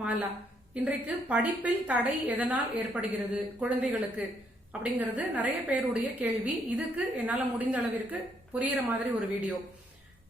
மாலா. இன்றைக்கு படிப்பில் தடை எதனால் ஏற்படுகிறது குழந்தைகளுக்கு? அப்படிங்கிறது நிறைய பேருடைய கேள்வி. இதுக்கு என்னால முடிந்த அளவிற்கு புரியுற மாதிரி ஒரு வீடியோ.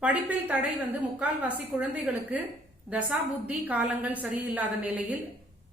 படிப்பில் தடை வந்து முக்கால்வாசி குழந்தைகளுக்கு தசா புத்தி காலங்கள் சரியில்லாத நிலையில்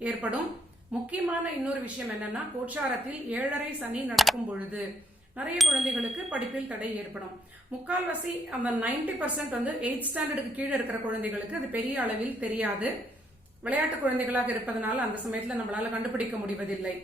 ஏற்படும். முக்கியமான இன்னொரு விஷயம் என்னன்னா கோச்சாரத்தில் ஏழரை சனி நடக்கும் பொழுது நிறைய குழந்தைகளுக்கு படிப்பில் தடை ஏற்படும். முக்கால்வாசி அந்த 90% பர்சன்ட் வந்து எயிட் ஸ்டாண்டர்டுக்கு கீழே இருக்கிற குழந்தைகளுக்கு அது பெரிய அளவில் தெரியாது. விளையாட்டு குழந்தைகளாக இருப்பதனால அந்த சமயத்தில் நம்மளால கண்டுபிடிக்க முடிவதில்லை.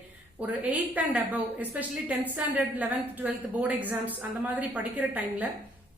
ஒரு eighth and above especially tenth standard eleventh twelfth board exams அந்த மாதிரி படிக்கிற டைம்ல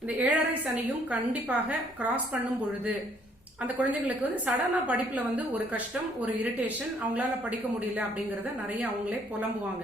இந்த ஏழரை சனியும் கண்டிப்பாக கிராஸ் பண்ணும் பொழுது அந்த குழந்தைங்களுக்கு வந்து சடனா படிப்புல வந்து ஒரு கஷ்டம் ஒரு இரிட்டேஷன் அவங்களால படிக்க முடியல அப்படிங்கறத நிறைய அவங்களே புலம்புவாங்க.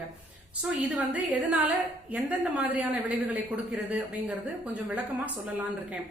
சோ இது வந்து எதனால எந்தெந்த மாதிரியான விளைவுகளை கொடுக்கிறது அப்படிங்கறது கொஞ்சம் விளக்கமா சொல்லலான் இருக்கேன்.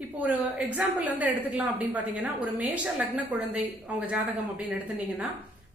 இப்போ ஒரு எக்ஸாம்பிள் வந்து எடுத்துக்கலாம் அப்படின்னு பாத்தீங்கன்னா ஒரு மேஷ லக்ன குழந்தை அவங்க ஜாதகம் அப்படின்னு எடுத்துட்டீங்கன்னா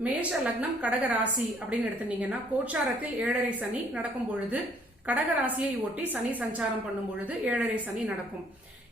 மேஷ லக்னம் கடக ராசி அப்படின்னு எடுத்துட்டீங்கன்னா கோச்சாரத்தில் ஏழரை சனி நடக்கும் பொழுது கடக ராசியை ஒட்டி சனி சஞ்சாரம் பண்ணும் பொழுது ஏழரை சனி நடக்கும்.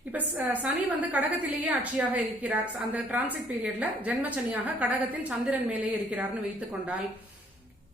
இப்ப சனி வந்து கடகத்திலேயே ஆட்சியாக இருக்கிறார். அந்த டிரான்சிட் பீரியட்ல ஜென்ம சனியாக கடகத்தில் சந்திரன் மேலே இருக்கிறார்னு வைத்துக் கொண்டால்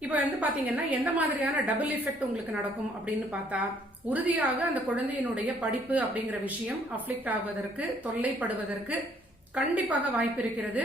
இப்ப வந்து பாத்தீங்கன்னா எந்த மாதிரியான டபுள் எஃபெக்ட் உங்களுக்கு நடக்கும் அப்படின்னு பார்த்தா உறுதியாக அந்த குழந்தையினுடைய படிப்பு அப்படிங்கிற விஷயம் அஃப்ளிக்ட் ஆவதற்கு தொல்லைப்படுவதற்கு கண்டிப்பாக வாய்ப்பு இருக்கிறது.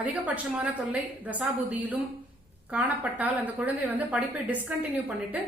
அதிகபட்சமான தொல்லை தசாபுதியிலும் காணப்பட்டால் அந்த குழந்தை வந்து படிப்பை டிஸ்கண்டினியூ பண்ணிட்டு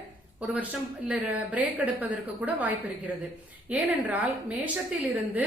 ஒரு வருஷம் இல்ல பிரேக் எடுப்பதற்கு கூட வாய்ப்பு இருக்கிறது. ஏனென்றால் மேஷத்தில் இருந்து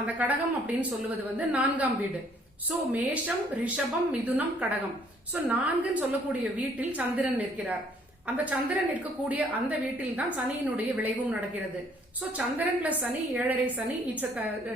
அந்த கடகம் அப்படின்னு சொல்லுவது வந்து நான்காம் வீடு. சோ மேஷம் ரிஷபம் மிதுனம் கடகம். சோ நான்குன்னு சொல்லக்கூடிய வீட்டில் சந்திரன் நிற்கிறார். அந்த சந்திரன் இருக்கக்கூடிய அந்த வீட்டில் தான் சனியினுடைய விளைவும் நடக்கிறது. சோ சந்திரன் பிளஸ் சனி ஏழரை சனி இட்ஸ்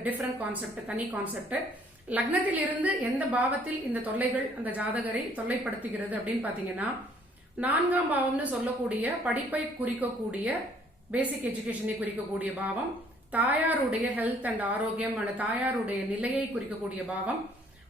டிஃபரண்ட் கான்செப்ட் தனி கான்செப்ட் லக்னத்தில் இருந்து எந்த பாவத்தில் இந்த தொல்லைகள் அந்த ஜாதகரை தொல்லைப்படுத்துகிறது அப்படின்னு பாத்தீங்கன்னா நான்காம் பாவம்னு சொல்லக்கூடிய படிப்பை குறிக்கக்கூடிய பேசிக் எஜுகேஷனை குறிக்கக்கூடிய பாவம் தாயாருடைய ஹெல்த் அண்ட் ஆரோக்கியம் அந்த தாயாருடைய நிலையை குறிக்கக்கூடிய பாவம்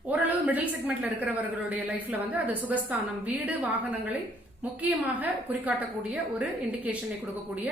ஓரளவு மிடில் செக்மெண்ட்ல இருக்கிறவர்களுடைய லைஃப்ல வந்து அது சுகஸ்தானம் வீடு வாகனங்களை முக்கியமாக குறிக்காட்டக்கூடிய ஒரு இண்டிகேஷனை கொடுக்கக்கூடிய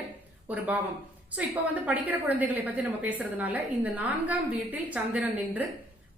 ஒரு பாவம். சோ இப்போ வந்து படிக்கிற குழந்தைகளை பத்தி நம்ம பேசுறதுனால இந்த நான்காம் வீட்டில் சந்திரன் நின்று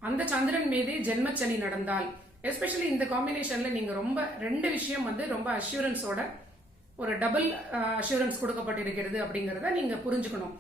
அந்த சந்திரன் மீது ஜென்மச்சனி நடந்தால் எஸ்பெஷலி இந்த காம்பினேஷன்ல நீங்க ரொம்ப ரெண்டு விஷயம் வந்து ரொம்ப அஷூரன்ஸோட ஒரு டபுள் அஷூரன்ஸ் கொடுக்கப்பட்டிருக்கிறது அப்படிங்கறத நீங்க புரிஞ்சுக்கணும்.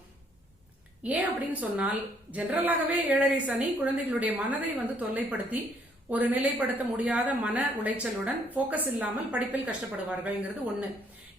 ஏன் அப்படின்னு சொன்னால் ஜெனரலாகவே ஏழரை சனி குழந்தைகளுடைய மனதை வந்து தொல்லைப்படுத்தி ஒரு நிலைப்படுத்த முடியாத மன உளைச்சலுடன் போக்கஸ் இல்லாமல் படிப்பில் கஷ்டப்படுவார்கள்ங்கிறது ஒண்ணு.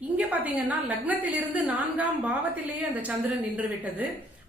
இங்க பாத்தீங்கன்னா லக்னத்திலிருந்து நான்காம் பாவத்திலேயே அந்த சந்திரன் நின்று விட்டது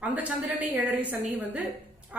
அந்த சந்திரனை ஏழரை சனி வந்து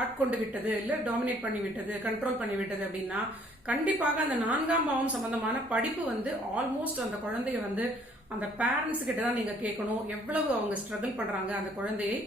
ஆட்கொண்டு விட்டது இல்ல டாமினேட் பண்ணி விட்டது கண்ட்ரோல் பண்ணி விட்டது அப்படின்னா கண்டிப்பாக அந்த நான்காம் பாவம் சம்பந்தமான படிப்பு வந்து ஆல்மோஸ்ட் அந்த குழந்தைய வந்து அந்த பேரண்ட்ஸ் கிட்ட தான் நீங்க கேட்கணும். எவ்வளவு அவங்க ஸ்ட்ரகிள் பண்றாங்க அந்த குழந்தையை.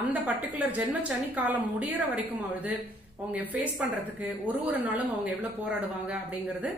அந்த பர்டிகுலர் ஜென்ம சனி காலம் முடியற வரைக்கும் ஆகுது. அவங்க ஃபேஸ் பண்றதுக்கு ஒரு ஒரு நாளும் அவங்க எவ்வளவு போராடுவாங்க அப்படிங்கறது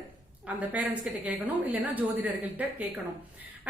அந்த பேரண்ட்ஸ் கிட்ட கேட்கணும் இல்லைன்னா ஜோதிடர்கள்ட்ட கேட்கணும்.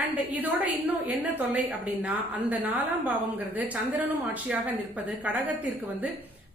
அண்ட் இதோட இன்னும் என்ன தொல்லை அப்படின்னா அந்த நாலாம் பாவம்ங்கிறது சந்திரனும் ஆட்சியாக நிற்பது கடகத்திற்கு வந்து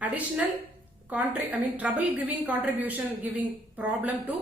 additional country I mean trouble giving contribution giving problem to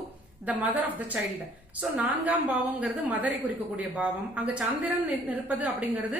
the mother of the child so நான்காம் பாவம்ங்கிறது மதரை குறிக்கக்கூடிய பாவம். அங்க சந்திரன் நிற்பது அப்படிங்கிறது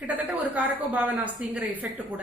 கிட்டத்தட்ட ஒரு காரக்கோ பாவனாஸ்திங்கிற எஃபெக்ட் கூட.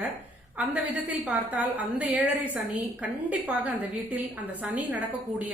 அந்த விதத்தில் பார்த்தால் அந்த ஏழரை சனி கண்டிப்பாக அந்த வீட்டில் அந்த சனி நடக்கக்கூடிய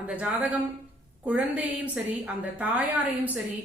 அந்த ஜாதகம் குழந்தையையும் சரி அந்த தாயாரையும் சரி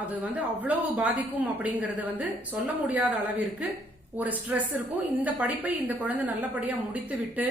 அது வந்து அவ்வளவு பாதிக்கும் அப்படிங்கறது வந்து சொல்ல முடியாத அளவிற்கு ஒரு ஸ்ட்ரெஸ் இருக்கும். இந்த படிப்பை இந்த குழந்தை நல்லபடியா முடித்து விட்டு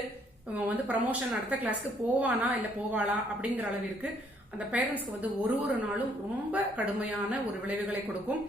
இவன் வந்து ப்ரமோஷன் அடுத்த கிளாஸ்க்கு போவானா இல்ல போவாளா அப்படிங்கிற அளவிற்கு அந்த பேரண்ட்ஸ்க்கு வந்து ஒரு ஒரு நாளும் ரொம்ப கடுமையான ஒரு விளைவுகளை கொடுக்கும்.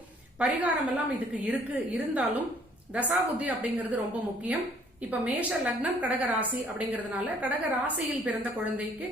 பரிகாரம் எல்லாம் இதுக்கு இருக்கு. இருந்தாலும் தசாபுத்தி அப்படிங்கிறது ரொம்ப முக்கியம். இப்ப மேஷ லக்னம் கடக ராசி அப்படிங்கிறதுனால கடக ராசியில் பிறந்த குழந்தைக்கு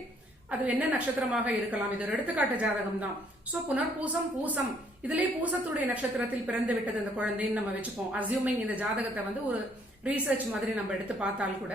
அது என்ன நட்சத்திரமாக இருக்கலாம்? இது ஒரு எடுத்துக்காட்டு ஜாதகம் தான் சோ புனர்பூசம் பூசம். இதுலயே பூசத்துடைய நட்சத்திரத்தில் பிறந்து விட்டது இந்த குழந்தைன்னு நம்ம வச்சுப்போம். அசியூமிங் இந்த ஜாதகத்தை வந்து ஒரு ரீசர்ச் மாதிரி நம்ம எடுத்து பார்த்தால் கூட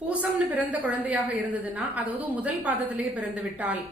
பூசம்னு பிறந்த குழந்தையாக இருந்ததுன்னா அதாவது முதல் பாதத்திலேயே பிறந்து விட்டால்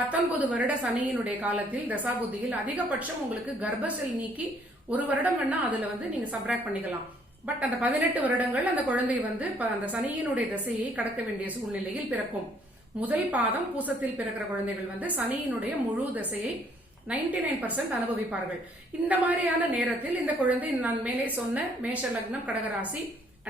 பத்தொன்பது வருட சனியினுடைய காலத்தில் தசாபுத்தியில் அதிகபட்சம் உங்களுக்கு கர்ப்பசெல் நீக்கி ஒரு வருடம் வேணா அதுல வந்து நீங்க சப்ராக்ட் பண்ணிக்கலாம். பட் அந்த பதினெட்டு வருடங்கள் அந்த குழந்தை வந்து ப- அந்த சனியினுடைய திசையை கடக்க வேண்டிய சூழ்நிலையில் பிறக்கும். முதல் பாதம் பூசத்தில் பிறக்கிற குழந்தைகள் வந்து சனியினுடைய முழு திசையை 99% நைன் பர்சன்ட் அனுபவிப்பார்கள். இந்த மாதிரியான நேரத்தில் இந்த குழந்தை நான் மேலே சொன்ன மேஷ லக்னம் கடகராசி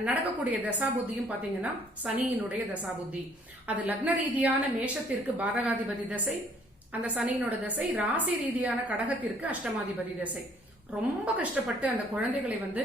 நடக்கக்கூடிய தசா புத்தியும் பாத்தீங்கன்னா சனியினுடைய தசா புத்தி அது லக்ன ரீதியான மேஷத்திற்கு பாதகாதிபதி தசை அந்த சனியினோட தசை ராசி ரீதியான கடகத்திற்கு அஷ்டமாதிபதி தசை. ரொம்ப கஷ்டப்பட்டு அந்த குழந்தைகளை வந்து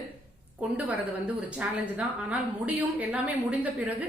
கொண்டு வரது வந்து ஒரு சேலஞ்சு தான். ஆனால் முடியும் எல்லாமே முடிந்த பிறகு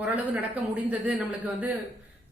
ஓரளவு நடக்க முடிந்தது. நம்மளுக்கு வந்து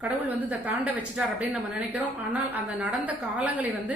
கடவுள் வந்து இதை தாண்ட வச்சுட்டார் அப்படின்னு நம்ம நினைக்கிறோம். ஆனால் அந்த நடந்த காலங்களை வந்து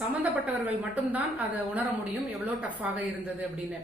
சம்பந்தப்பட்டவர்கள் மட்டும்தான் அதை உணர முடியும். எவ்வளோ டஃப்பாக இருந்தது அப்படின்னு.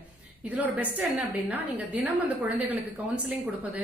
இதுல ஒரு பெஸ்ட் என்ன அப்படின்னா நீங்க தினம் அந்த குழந்தைகளுக்கு கவுன்சிலிங் கொடுப்பது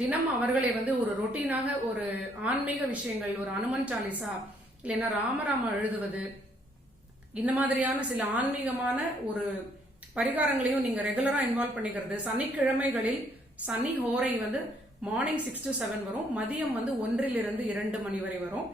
தினம் அவர்களை வந்து ஒரு ரொட்டீனாக ஒரு ஆன்மீக விஷயங்கள் ஒரு அனுமன் சாலிசா இல்லைன்னா ராமராம எழுதுவது இந்த மாதிரியான சில ஆன்மீகமான ஒரு பரிகாரங்களையும் நீங்க ரெகுலரா இன்வால்வ் பண்ணிக்கிறது. சனிக்கிழமைகளில் சனி ஹோரை வந்து மார்னிங் சிக்ஸ் டு செவன் வரும். மதியம் வந்து ஒன்றிலிருந்து இரண்டு மணி வரை வரும்.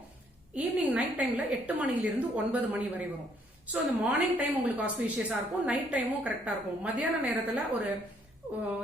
ஈவினிங் நைட் டைம்ல எட்டு மணியிலிருந்து ஒன்பது மணி வரை வரும். ஸோ இந்த மார்னிங் டைம் உங்களுக்கு ஆஸ்பீஷியஸா இருக்கும். நைட் டைமும் கரெக்டா இருக்கும். மத்தியான நேரத்துல ஒரு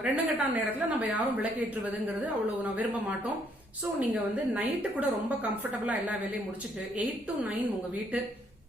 ரெண்டு கட்டான நேரத்துல நம்ம யாரும் விளக்கேற்றுவதுங்கிறது அவ்வளவு நான் விரும்ப மாட்டோம். ஸோ நீங்க வந்து நைட்டு கூட ரொம்ப கம்ஃபர்டபுளா எல்லா வேலையும் முடிச்சுட்டு எயிட் டு நைன் உங்க வீட்டு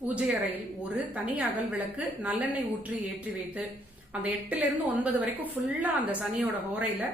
பூஜை அறையில் ஒரு தனி அகல் விளக்கு நல்லெண்ணெய் ஊற்றி ஏற்றி வைத்து அந்த எட்டுல இருந்து ஒன்பது வரைக்கும் ஃபுல்லா அந்த சனியோட ஹோரையில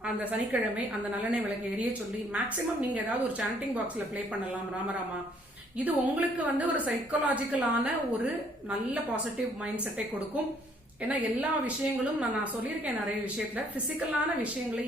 அந்த சனிக்கிழமை அந்த நல்லெண்ணெய் விளக்கு எரிய சொல்லி மேக்சிமம் நீங்க ஏதாவது ஒரு சாண்டிங் பாக்ஸ்ல ப்ளே பண்ணலாம் ராமராமா இது உங்களுக்கு வந்து ஒரு சைக்கலாஜிக்கலான ஒரு நல்ல பாசிட்டிவ் மைண்ட் செட்டை கொடுக்கும். ஏன்னா எல்லா விஷயங்களும் நான் நான் சொல்லியிருக்கேன் நிறைய விஷயத்துல பிசிக்கலான விஷயங்களை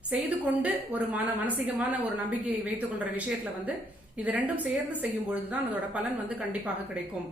செய்து கொண்டு ஒரு மன மானசீகமான ஒரு நம்பிக்கையை வைத்துக் கொள்ற விஷயத்துல வந்து இது ரெண்டும் சேர்ந்து செய்யும் பொழுதுதான் அதோட பலன் வந்து கண்டிப்பாக கிடைக்கும்.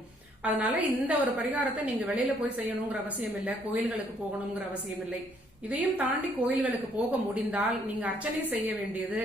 அதனால இந்த ஒரு பரிகாரத்தை நீங்க வெளியில போய் செய்யணுங்கிற அவசியம் இல்லை கோயில்களுக்கு போகணுங்கிற அவசியம் இல்லை. இதையும் தாண்டி கோயில்களுக்கு போக முடிந்தால் நீங்க அர்ச்சனை செய்ய வேண்டியது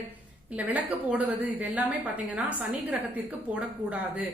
இல்ல விளக்கு போடுவது இது எல்லாமே பாத்தீங்கன்னா சனி கிரகத்திற்கு போடக்கூடாது.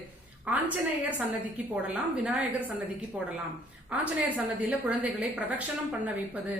ஆஞ்சநேயர் சன்னதிக்கு போடலாம் விநாயகர் சன்னதிக்கு போடலாம். ஆஞ்சநேயர் சன்னதியில குழந்தைகளை பிரதட்சணம் பண்ண வைப்பது.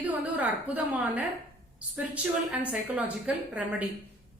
இது வந்து ஒரு அற்புதமான ஸ்பிரிச்சுவல் அண்ட் சைக்கலாஜிக்கல் ரெமடி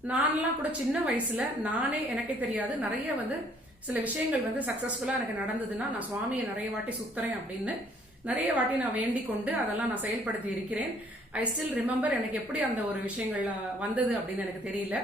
நான்லாம் கூட சின்ன வயசுல நானே எனக்கே தெரியாது. நிறைய வந்து சில விஷயங்கள் வந்து சக்சஸ்ஃபுல்லா எனக்கு நடந்ததுன்னா நான் சுவாமியை நிறைய வாட்டி சுத்துறேன் அப்படின்னு நிறைய வாட்டி நான் வேண்டிக் கொண்டு அதெல்லாம் நான் செயல்படுத்தி இருக்கிறேன். ஐ ஸ்டில் ரிமெம்பர் எனக்கு எப்படி அந்த ஒரு விஷயங்கள் வந்தது அப்படின்னு எனக்கு தெரியல.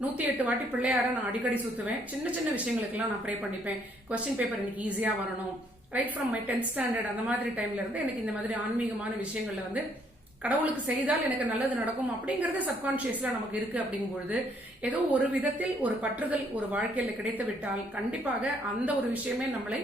நூத்தி எட்டு வாட்டி பிள்ளையார நான் அடிக்கடி சுத்துவேன். சின்ன சின்ன விஷயங்களுக்கெல்லாம் நான் ப்ரே பண்ணிப்பேன். கொஸ்டின் பேப்பர் எனக்கு ஈஸியா வரணும். Right from my tenth standard அந்த மாதிரி டைம்ல இருந்து எனக்கு இந்த மாதிரி ஆன்மீகமான விஷயங்கள்ல வந்து கடவுளுக்கு செய்தால் எனக்கு நல்லது நடக்கும் அப்படிங்கறது சப்கான்சியஸ்ல நமக்கு இருக்கு அப்படிங்கும்பொழுது ஏதோ ஒரு விதத்தில் ஒரு பற்றுதல் ஒரு வாழ்க்கையில கிடைத்து விட்டால் கண்டிப்பாக அந்த ஒரு விஷயமே நம்மளை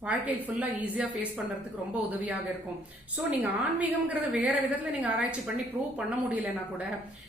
வாழ்க்கையில் ஃபுல்லா ஈஸியா ஃபேஸ் பண்றதுக்கு ரொம்ப உதவியாக இருக்கும். சோ நீங்க ஆன்மீகம்ங்கிறது வேற விதத்துல நீங்க ஆராய்ச்சி பண்ணி ப்ரூவ் பண்ண முடியலன்னா கூட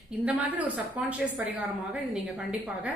இந்த மாதிரி ஒரு சப்கான்சியஸ் பரிகாரமாக இது நீங்க கண்டிப்பாக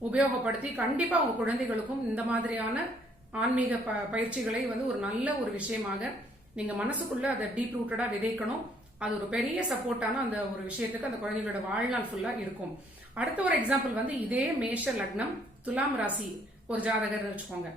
உபயோகப்படுத்தி கண்டிப்பா உங்க குழந்தைகளுக்கும் இந்த மாதிரியான ஆன்மீக ப- பயிற்சிகளை வந்து ஒரு நல்ல ஒரு விஷயமாக நீங்க மனசுக்குள்ள அதை டீப் ரூட்டடா விதைக்கணும். அது ஒரு பெரிய சப்போர்ட்டான அந்த ஒரு விஷயத்துக்கு அந்த குழந்தைகளோட வாழ்நாள் ஃபுல்லா இருக்கும். அடுத்த ஒரு எக்ஸாம்பிள் வந்து இதே மேஷ லக்னம் துலாம் ராசி ஒரு ஜாதகர் வச்சுக்கோங்க.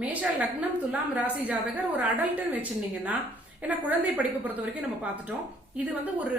மேஷ லக்னம் துலாம் ராசி ஜாதகர் ஒரு அடல்ட்னு வச்சிருந்தீங்கன்னா ஏன்னா குழந்தை படிப்பு பொறுத்த வரைக்கும் நம்ம பார்த்துட்டோம். இது வந்து ஒரு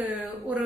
ஒரு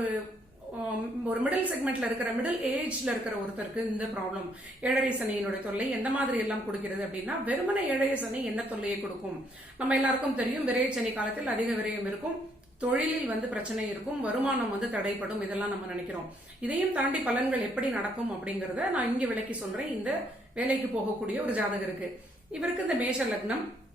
ஒரு மிடில் செக்மெண்ட்ல இருக்கிற மிடில் ஏஜ்ல இருக்கிற ஒருத்தருக்கு இந்த ப்ராப்ளம் ஏழரை சனியினுடைய தொல்லை எந்த மாதிரி எல்லாம் கொடுக்கிறது அப்படின்னா வெறுமனை ஏழரை சனி என்ன தொல்லையை கொடுக்கும்? நம்ம எல்லாருக்கும் தெரியும் விரைய சனி காலத்தில் அதிக விரயம் இருக்கும். தொழிலில் வந்து பிரச்சனை இருக்கும் வருமானம் வந்து தடைப்படும் இதெல்லாம் நம்ம நினைக்கிறோம். இதையும் தாண்டி பலன்கள் எப்படி நடக்கும் அப்படிங்கறத நான் இங்க விளக்கி சொல்றேன். இந்த வேலைக்கு போகக்கூடிய ஒரு ஜாதகருக்கு. இவருக்கு இந்த மேஷ லக்னம்.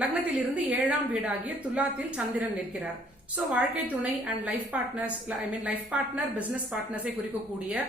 லக்னத்தில் இருந்து ஏழாம் வீடாகிய துலாத்தில் சந்திரன் நிற்கிறார். சோ வாழ்க்கை துணை and life partners I mean life partner business பார்ட்னர்ஸை குறிக்கக்கூடிய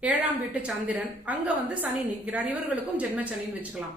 ஏழாம் வீட்டு சந்திரன் அங்க வந்து சனி நிற்கிறார். இவர்களுக்கும் ஜென்ம சனின்னு வச்சுக்கலாம்.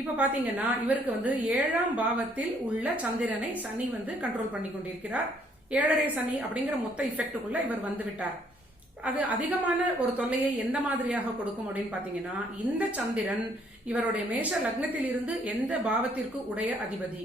இப்ப பாத்தீங்கன்னா இவருக்கு வந்து ஏழாம் பாவத்தில் உள்ள சந்திரனை சனி வந்து கண்ட்ரோல் பண்ணி கொண்டிருக்கிறார் ஏழரை சனி அப்படிங்கிற மொத்த இஃபெக்டுக்குள்ள இவர் வந்து விட்டார். அது அதிகமான ஒரு தொல்லையை எந்த மாதிரியாக கொடுக்கும் அப்படின்னு பாத்தீங்கன்னா இந்த சந்திரன் இவருடைய மேஷ லக்னத்தில் இருந்து எந்த பாவத்திற்கு உடைய அதிபதி?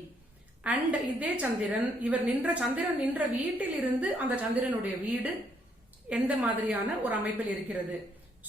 அண்ட் இதே சந்திரன் இவர் நின்ற சந்திரன் நின்ற வீட்டில் இருந்து அந்த சந்திரனுடைய வீடு எந்த மாதிரியான ஒரு அமைப்பில் இருக்கிறது?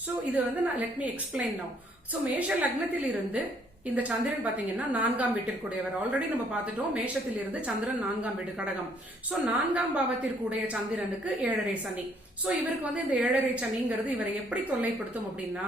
சோ இது வந்து நான் let me explain now so மேஷ லக்னத்தில் இருந்து இந்த சந்திரன் பாத்தீங்கன்னா நான்காம் வீட்டிற்குடையவர். ஆல்ரெடி நம்ம பார்த்துட்டோம் மேஷத்தில் இருந்து சந்திரன் நான்காம் வீடு கடகம். சோ நான்காம் பாவத்திற்குடைய சந்திரனுக்கு ஏழரை சனி. சோ இவருக்கு வந்து இந்த ஏழரை சனிங்கிறது இவரை எப்படி தொல்லைப்படுத்தும் அப்படின்னா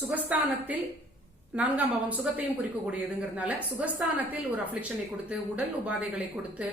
சுகஸ்தானத்தில் நான்காம் பாவம் சுகத்தையும் குறிக்கக்கூடியதுங்கிறதுனால சுகஸ்தானத்தில் ஒரு அப்ளிக்ஷனை கொடுத்து உடல் உபாதைகளை கொடுத்து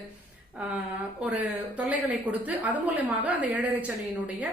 ஒரு தொல்லைகளை கொடுத்து அது மூலயமாக அந்த ஏழரை சனியினுடைய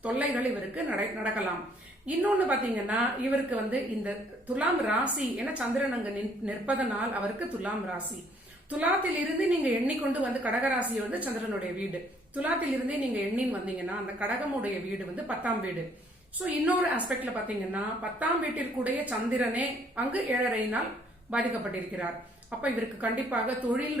தொல்லைகள் இவருக்கு நடக்கலாம். இன்னொன்னு பாத்தீங்கன்னா இவருக்கு வந்து இந்த துலாம் ராசி என சந்திரன் அங்கு நின்- நிற்பதனால் அவருக்கு துலாம் ராசி. துலாத்தில் இருந்து நீங்க எண்ணிக்கொண்டு வந்து கடகராசி வந்து சந்திரனுடைய வீடு. துலாத்தில் இருந்தே நீங்க எண்ணின்னு வந்தீங்கன்னா அந்த கடகமுடைய வீடு வந்து பத்தாம் வீடு. சோ இன்னொரு ஆஸ்பெக்ட்ல பாத்தீங்கன்னா பத்தாம் வீட்டிற்குடைய சந்திரனே அங்கு ஏழரையினால் பாதிக்கப்பட்டிருக்கிறார். அப்ப இவருக்கு கண்டிப்பாக தொழில்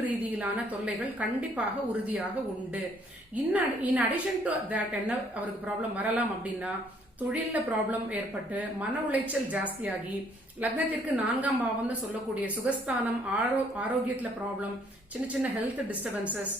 ரீதியிலான தொல்லைகள் கண்டிப்பாக உறுதியாக உண்டு. இன் அடிஷன் டு தட் என்ன அவருக்கு ப்ராப்ளம் வரலாம் அப்படின்னா தொழில்ல ப்ராப்ளம் ஏற்பட்டு மன உளைச்சல் ஜாஸ்தியாகி லக்னத்திற்கு நான்காம் பாவம்னு சொல்லக்கூடிய சுகஸ்தானம் ஆரோ ஆரோக்கியத்துல ப்ராப்ளம் சின்ன சின்ன ஹெல்த் டிஸ்டர்பன்சஸ்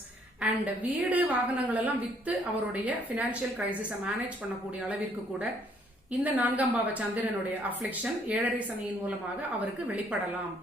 அண்ட் வீடு வாகனங்கள் எல்லாம் வித்து அவருடைய பினான்சியல் கிரைசிஸை மேனேஜ் பண்ணக்கூடிய அளவிற்கு கூட இந்த நான்காம் பாவ சந்திரனுடைய அஃப்ளிக்ஷன் ஏழரை சனியின் மூலமாக அவருக்கு வெளிப்படலாம்.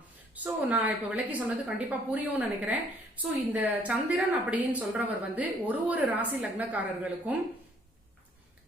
சோ நான் இப்ப விளக்கி சொன்னது கண்டிப்பா புரியும்னு நினைக்கிறேன். சோ இந்த சந்திரன் அப்படின்னு சொல்றவர் வந்து ஒரு ஒரு ராசி லக்னக்காரர்களுக்கும்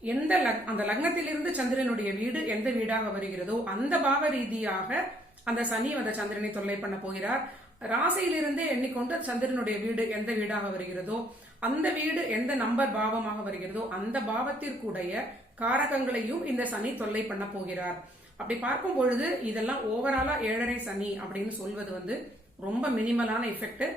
எந்த லக்- அந்த லக்னத்திலிருந்து சந்திரனுடைய வீடு எந்த வீடாக வருகிறதோ அந்த பாவ ரீதியாக அந்த சனி அந்த சந்திரனை தொல்லை பண்ண போகிறார். ராசியிலிருந்தே எண்ணிக்கொண்டு சந்திரனுடைய வீடு எந்த வீடாக வருகிறதோ அந்த வீடு எந்த நம்பர் பாவமாக வருகிறதோ அந்த பாவத்திற்குடைய காரகங்களையும் இந்த சனி தொல்லை பண்ண போகிறார். அப்படி பார்க்கும் பொழுது இதெல்லாம் ஓவராலா ஏழரை சனி அப்படின்னு சொல்வது வந்து ரொம்ப மினிமலான எஃபெக்ட்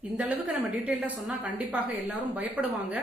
இந்த அளவுக்கு நம்ம டீட்டெயிலா சொன்னா கண்டிப்பாக எல்லாரும் பயப்படுவாங்க.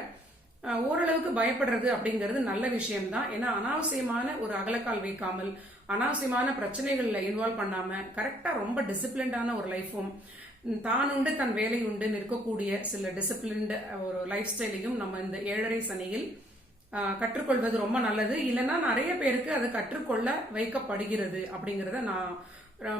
ஓரளவுக்கு பயப்படுறது அப்படிங்கிறது நல்ல விஷயம்தான். ஏன்னா அனாவசியமான ஒரு அகலக்கால் வைக்காமல் அனாவசியமான பிரச்சனைகள்ல இன்வால்வ் பண்ணாம கரெக்டா ரொம்ப டிசிப்ளின்டான ஒரு லைஃபும் தான் உண்டு தன் வேலை உண்டு நிற்கக்கூடிய சில டிசிப்ளின்டு ஒரு லைஃப் ஸ்டைலையும் நம்ம இந்த ஏழரை சனியில் கற்றுக்கொள்வது ரொம்ப நல்லது. இல்லைன்னா நிறைய பேருக்கு அது கற்றுக்கொள்ள வைக்கப்படுகிறது அப்படிங்கிறத நான்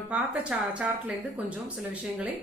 பார்த்த சா சார்ட்லேருந்து கொஞ்சம் சில விஷயங்களை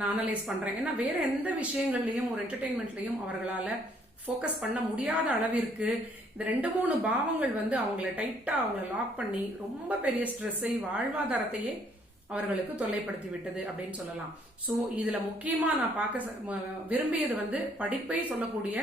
நான் அனலைஸ் பண்ணுறேன் ஏன்னா வேற எந்த விஷயங்கள்லையும் ஒரு என்டர்டெயின்மெண்ட்லையும் அவர்களால் ஃபோக்கஸ் பண்ண முடியாத அளவிற்கு இந்த ரெண்டு மூணு பாவங்கள் வந்து அவங்கள டைட்டாக அவங்கள லாக் பண்ணி ரொம்ப பெரிய ஸ்ட்ரெஸ்ஸை வாழ்வாதாரத்தையே அவர்களுக்கு தொல்லைப்படுத்தி விட்டது அப்படின்னு சொல்லலாம். ஸோ இதில் முக்கியமாக நான் பார்க்க விரும்பியது வந்து படிப்பை சொல்லக்கூடிய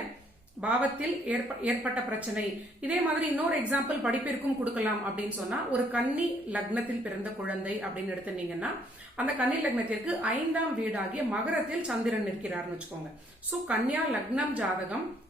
பாவத்தில் ஏற்ப- ஏற்பட்ட பிரச்சனை. இதே மாதிரி இன்னொரு எக்ஸாம்பிள் படிப்பிற்கும் கொடுக்கலாம் அப்படின்னு சொன்னா ஒரு கன்னி லக்னத்தில் பிறந்த குழந்தை அப்படின்னு எடுத்துனீங்கன்னா அந்த கன்னி லக்னத்திற்கு ஐந்தாம் வீடாகிய மகரத்தில் சந்திரன் நிற்கிறார்னு வச்சுக்கோங்க. சோ கன்னியா லக்னம் ஜாதகம்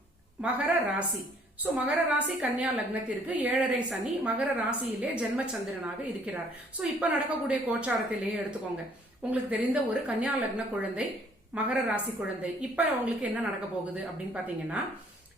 மகர ராசி. சோ மகர ராசி கன்னியா லக்னத்திற்கு ஏழரை சனி மகர ராசியிலே ஜென்மச்சந்திரனாக இருக்கிறார். சோ இப்ப நடக்கக்கூடிய கோச்சாரத்திலேயே எடுத்துக்கோங்க. உங்களுக்கு தெரிந்த ஒரு கன்னியா லக்ன குழந்தை மகர ராசி குழந்தை. இப்ப உங்களுக்கு என்ன நடக்க போகுது அப்படின்னு பாத்தீங்கன்னா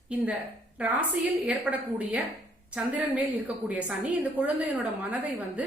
இந்த ராசியில் ஏற்படக்கூடிய சந்திரன் மேல் இருக்கக்கூடிய சனி இந்த குழந்தையினோட மனதை வந்து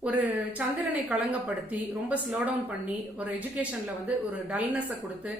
ஒரு சந்திரனை களங்கப்படுத்தி ரொம்ப ஸ்லோ டவுன் பண்ணி ஒரு எஜுகேஷன்ல வந்து ஒரு டல்னஸை கொடுத்து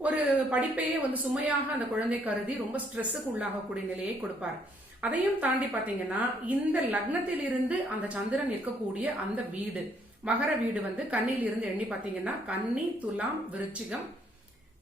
ஒரு படிப்பையே வந்து சுமையாக அந்த குழந்தை கருதி ரொம்ப ஸ்ட்ரெஸ்ஸுக்கு உள்ளாகக்கூடிய நிலையை கொடுப்பார். அதையும் தாண்டி பாத்தீங்கன்னா இந்த லக்னத்தில் இருந்து அந்த சந்திரன் இருக்கக்கூடிய அந்த வீடு மகர வீடு வந்து கண்ணில் இருந்து எண்ணி பாத்தீங்கன்னா கன்னி துலாம் விருச்சிகம்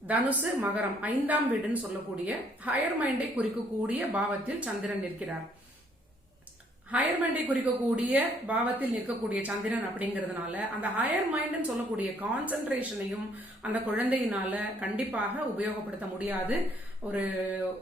தனுசு மகரம் ஐந்தாம் வீடுன்னு சொல்லக்கூடிய ஹையர் மைண்டை குறிக்கக்கூடிய பாவத்தில் சந்திரன் நிற்கிறார். ஹையர் மைண்டை குறிக்கக்கூடிய பாவத்தில் நிற்கக்கூடிய சந்திரன் அப்படிங்கிறதுனால அந்த ஹையர் மைண்ட்னு சொல்லக்கூடிய கான்சென்ட்ரேஷனையும் அந்த குழந்தையினால கண்டிப்பாக உபயோகப்படுத்த முடியாது. ஒரு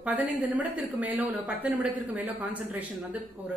பதினைந்து நிமிடத்திற்கு மேலோ இல்லை பத்து நிமிடத்திற்கு மேலோ கான்சென்ட்ரேஷன் வந்து ஒரு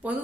பொது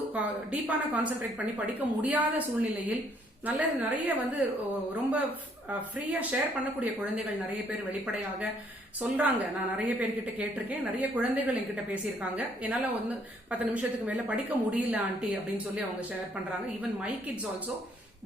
டீப்பான கான்சென்ட்ரேட் பண்ணி படிக்க முடியாத சூழ்நிலையில் நல்ல நிறைய வந்து ரொம்ப ஃப்ரீயா ஷேர் பண்ணக்கூடிய குழந்தைகள் நிறைய பேர் வெளிப்படையாக சொல்றாங்க. நான் நிறைய பேர்கிட்ட கேட்டிருக்கேன். நிறைய குழந்தைகள் என்கிட்ட பேசியிருக்காங்க. என்னால வந்து பத்து நிமிஷத்துக்கு மேல படிக்க முடியல ஆண்டி அப்படின்னு சொல்லி அவங்க ஷேர் பண்றாங்க. Even my kids also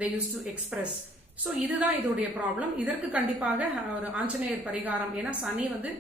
they use to express so இதுதான் இதோடைய ப்ராப்ளம் இதற்கு கண்டிப்பாக ஒரு ஆஞ்சநேயர் பரிகாரம். ஏன்னா சனி வந்து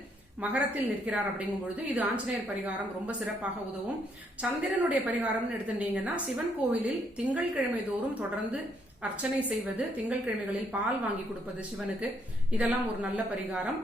மகரத்தில் நிற்கிறார் அப்படிங்கும் பொழுது இது ஆஞ்சநேயர் பரிகாரம் ரொம்ப சிறப்பாக உதவும். சந்திரனுடைய பரிகாரம்னு எடுத்துட்டீங்கன்னா சிவன் கோவிலில் திங்கட்கிழமை தோறும் தொடர்ந்து அர்ச்சனை செய்வது திங்கட்கிழமைகளில் பால் வாங்கி கொடுப்பது சிவனுக்கு. இதெல்லாம் ஒரு நல்ல பரிகாரம்.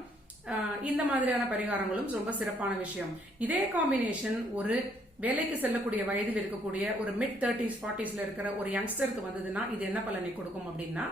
இந்த மாதிரியான பரிகாரங்களும் ரொம்ப சிறப்பான விஷயம். இதே காம்பினேஷன் ஒரு வேலைக்கு செல்லக்கூடிய வயதில் இருக்கக்கூடிய ஒரு மிட் தேர்ட்டிஸ் ஃபார்ட்டிஸ்ல இருக்கிற ஒரு யங்ஸ்டருக்கு வந்ததுன்னா இது என்ன பலனை கொடுக்கும் அப்படின்னா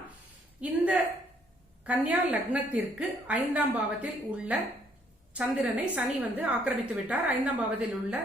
இந்த கன்னியா லக்னத்திற்கு ஐந்தாம் பாவத்தில் உள்ள சந்திரனை சனி வந்து ஆக்கிரமித்து விட்டார். ஐந்தாம் பாவத்தில் உள்ள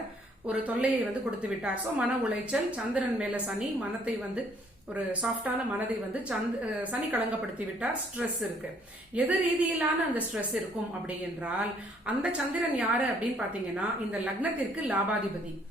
ஒரு தொல்லையை வந்து கொடுத்து விட்டார். சோ மன உளைச்சல் சந்திரன் மேல சனி மனத்தை வந்து ஒரு சாஃப்டான மனதை வந்து சந்த் சனி கலங்கப்படுத்தி விட்டார் ஸ்ட்ரெஸ் இருக்கு. எது ரீதியிலான அந்த ஸ்ட்ரெஸ் இருக்கும் அப்படி என்றால் அந்த சந்திரன் யாரு அப்படின்னு பாத்தீங்கன்னா இந்த லக்னத்திற்கு லாபாதிபதி.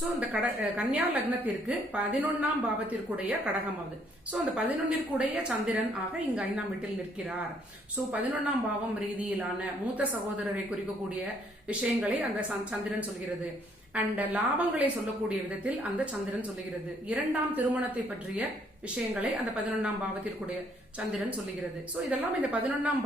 சோ இந்த கட கன்னியா லக்னத்திற்கு பதினொன்னாம் பாவத்திற்குடைய கடகம் அது. சோ அந்த பதினொன்னிற்குடைய சந்திரன் ஆக இங்கு ஐந்தாம் வீட்டில் நிற்கிறார். சோ பதினொன்னாம் பாவம் ரீதியிலான மூத்த சகோதரரை குறிக்கக்கூடிய விஷயங்களை அந்த சந்- சந்திரன் சொல்கிறது. அண்ட் லாபங்களை சொல்லக்கூடிய விதத்தில் அந்த சந்திரன் சொல்லுகிறது. இரண்டாம் திருமணத்தை பற்றிய விஷயங்களை அந்த பதினொன்னாம் பாவத்திற்குடைய சந்திரன் சொல்லுகிறது. சோ இதெல்லாம் இந்த பதினொன்னாம்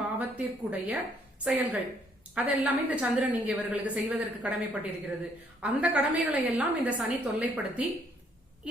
பாவத்திற்குடைய செயல்கள். அதெல்லாமே இந்த சந்திரன் இங்கே இவர்களுக்கு செய்வதற்கு கடமைப்பட்டிருக்கிறது. அந்த கடமைகளை எல்லாம் இந்த சனி தொல்லைப்படுத்தி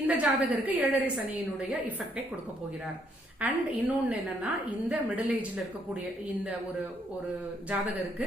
இந்த ஜாதகருக்கு ஏழரை சனியினுடைய இஃபெக்டை கொடுக்க போகிறார். அண்ட் இன்னொன்னு என்னன்னா இந்த மிடில் ஏஜ்ல இருக்கக்கூடிய இந்த ஒரு ஒரு ஜாதகருக்கு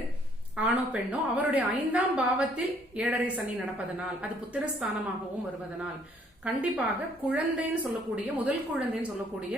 ஆணோ பெண்ணோ அவருடைய ஐந்தாம் பாவத்தில் ஏழரை சனி நடப்பதனால் அது புத்திரஸ்தானமாகவும் வருவதனால் கண்டிப்பாக குழந்தைன்னு சொல்லக்கூடிய முதல் குழந்தைன்னு சொல்லக்கூடிய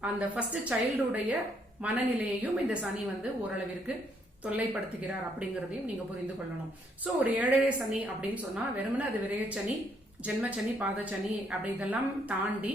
அந்த ஃபர்ஸ்ட் சைல்டுடைய மனநிலையையும் இந்த சனி வந்து ஓரளவிற்கு தொல்லைப்படுத்துகிறார் அப்படிங்கிறதையும் நீங்க புரிந்து கொள்ளணும். ஸோ ஒரு ஏழரை சனி அப்படின்னு சொன்னா வெறுமனே அது விரயச்சனி ஜென்மச்சனி பாதச்சனி அப்படி இதெல்லாம் தாண்டி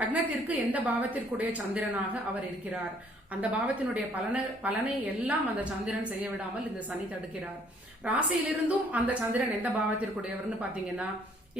லக்னத்திற்கு எந்த பாவத்திற்குடைய சந்திரனாக அவர் இருக்கிறார்? அந்த பாவத்தினுடைய பலனை பலனை எல்லாம் அந்த சந்திரன் செய்ய விடாமல் இந்த சனி தடுக்கிறார். ராசியிலிருந்தும் அந்த சந்திரன் எந்த பாவத்திற்குடையவர்னு பாத்தீங்கன்னா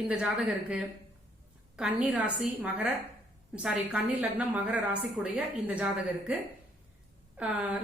இந்த ஜாதகருக்கு கன்னி ராசி மகர சாரி கன்னி லக்னம் மகர ராசிக்குடைய இந்த ஜாதகருக்கு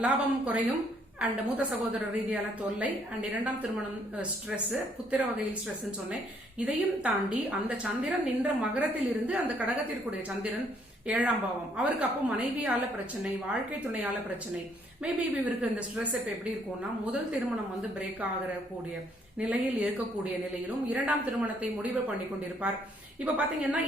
லாபம் குறையும். அண்ட் மூத்த சகோதரர் ரீதியான தொல்லை அண்ட் இரண்டாம் திருமணம் ஸ்ட்ரெஸ் புத்திர வகையில் ஸ்ட்ரெஸ் சொன்னேன். இதையும் தாண்டி அந்த சந்திரன் நின்ற மகரத்தில் இருந்து அந்த கடகத்திற்குடைய சந்திரன் ஏழாம் பாவம். அவருக்கு அப்போ மனைவியால பிரச்சனை வாழ்க்கை துணையால பிரச்சனை. மேபி இவருக்கு இந்த ஸ்ட்ரெஸ் இப்ப எப்படி இருக்கும்னா முதல் திருமணம் வந்து பிரேக் ஆகக்கூடிய நிலையில் இருக்கக்கூடிய நிலையிலும் இரண்டாம் திருமணத்தை முடிவு பண்ணி கொண்டிருப்பார். இப்ப பாத்தீங்கன்னா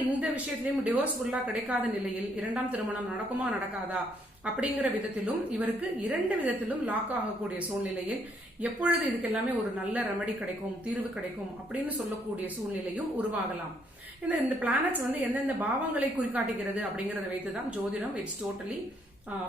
இந்த விஷயத்திலையும் டிவோர்ஸ் ஃபுல்லா கிடைக்காத நிலையில் இரண்டாம் திருமணம் நடக்குமா நடக்காதா? அப்படிங்கிற விதத்திலும் இவருக்கு இரண்டு விதத்திலும் லாக் ஆகக்கூடிய சூழ்நிலையில் எப்பொழுது இதுக்கு எல்லாமே ஒரு நல்ல ரெமடி கிடைக்கும் தீர்வு கிடைக்கும் அப்படின்னு சொல்லக்கூடிய சூழ்நிலையும் உருவாகலாம். இந்த இந்த பிளானட்ஸ் வந்து எந்தெந்த பாவங்களை குறிக்காட்டுகிறது அப்படிங்கறத வைத்து தான் ஜோதிடம் it's totally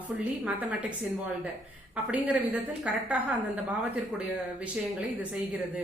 fully mathematics involved அப்படிங்கிற விதத்தில் கரெக்டாக அந்தந்த பாவத்திற்குடைய விஷயங்களை இது செய்கிறது.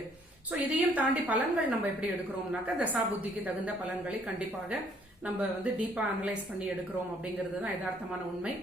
ஸோ இதையும் தாண்டி பலன்கள் நம்ம எப்படி எடுக்கிறோம்னாக்கா தசா புத்திக்கு தகுந்த பலன்களை கண்டிப்பாக நம்ம வந்து டீப்பா அனலைஸ் பண்ணி எடுக்கிறோம் அப்படிங்கிறது தான் யதார்த்தமான உண்மை.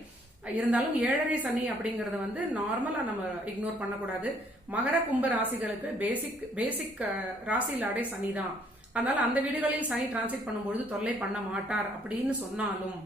இருந்தாலும் ஏழரை சனி அப்படிங்கறத வந்து நார்மலா நம்ம இக்னோர் பண்ணக்கூடாது. மகர கும்ப ராசிகளுக்கு பேசிக் பேசிக் ராசி லாடே சனி தான் அதனால அந்த வீடுகளில் சனி டிரான்சிட் பண்ணும்பொழுது தொல்லை பண்ண மாட்டார் அப்படின்னு சொன்னாலும்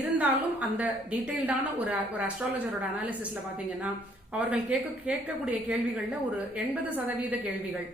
இருந்தாலும் அந்த டீட்டெயில்டான ஒரு ஒரு அஸ்ட்ராலஜரோட அனாலிசிஸ்ல பாத்தீங்கன்னா அவர்கள் கேட்க கேட்கக்கூடிய கேள்விகள்ல ஒரு எண்பது சதவீத கேள்விகள்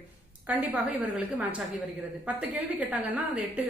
கண்டிப்பாக இவர்களுக்கு மேட்ச் ஆகி வருகிறது. பத்து கேள்வி கேட்டாங்கன்னா அந்த எட்டு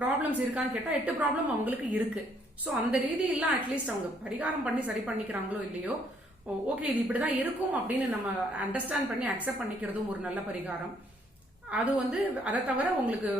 ப்ராப்ளம்ஸ் இருக்கான்னு கேட்டா எட்டு ப்ராப்ளம் அவங்களுக்கு இருக்கு. ஸோ அந்த ரீதியெல்லாம் அட்லீஸ்ட் அவங்க பரிகாரம் பண்ணி சரி பண்ணிக்கிறாங்களோ இல்லையோ ஓகே இது இப்படிதான் இருக்கும் அப்படின்னு நம்ம அண்டர்ஸ்டாண்ட் பண்ணி அக்செப்ட் பண்ணிக்கிறதும் ஒரு நல்ல பரிகாரம். அது வந்து அதை தவிர உங்களுக்கு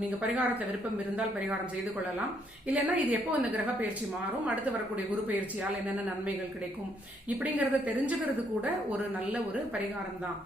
நீங்க பரிகாரத்தை விருப்பம் இருந்தால் பரிகாரம் செய்து கொள்ளலாம். இல்லைன்னா இது எப்போ அந்த கிரக பயிற்சி மாறும் அடுத்து வரக்கூடிய குரு பயிற்சியால் என்னென்ன நன்மைகள் கிடைக்கும் இப்படிங்கறத தெரிஞ்சுக்கிறது கூட ஒரு நல்ல ஒரு பரிகாரம் தான்.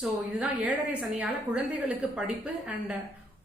ஸோ இதுதான் ஏழரை சனியால குழந்தைகளுக்கு படிப்பு அண்ட்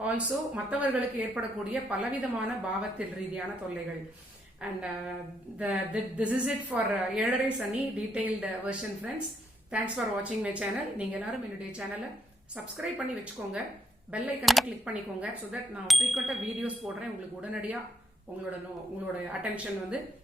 ஆல்சோ மற்றவர்களுக்கு ஏற்படக்கூடிய பலவிதமான பாவத்தில் ரீதியான தொல்லைகள். And this is it for ஏழரை சனி detailed version friends thanks for வாட்சிங் மை சேனல் நீங்கள் எல்லாரும் என்னுடைய சேனலை சப்ஸ்கிரைப் பண்ணி வச்சுக்கோங்க. பெல் ஐக்கனே கிளிக் பண்ணிக்கோங்க. ஸோ தட் நான் ஃப்ரீக்வெண்ட்டாக வீடியோஸ் போடுறேன். உங்களுக்கு உடனடியாக உங்களோட நோ- உங்களோட அட்டென்ஷன் வந்து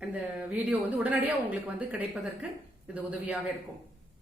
அந்த வீடியோ வந்து உடனடியாக உங்களுக்கு வந்து கிடைப்பதற்கு இது உதவியாக இருக்கும்.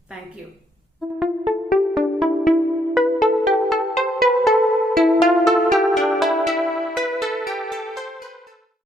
தேங்க்யூ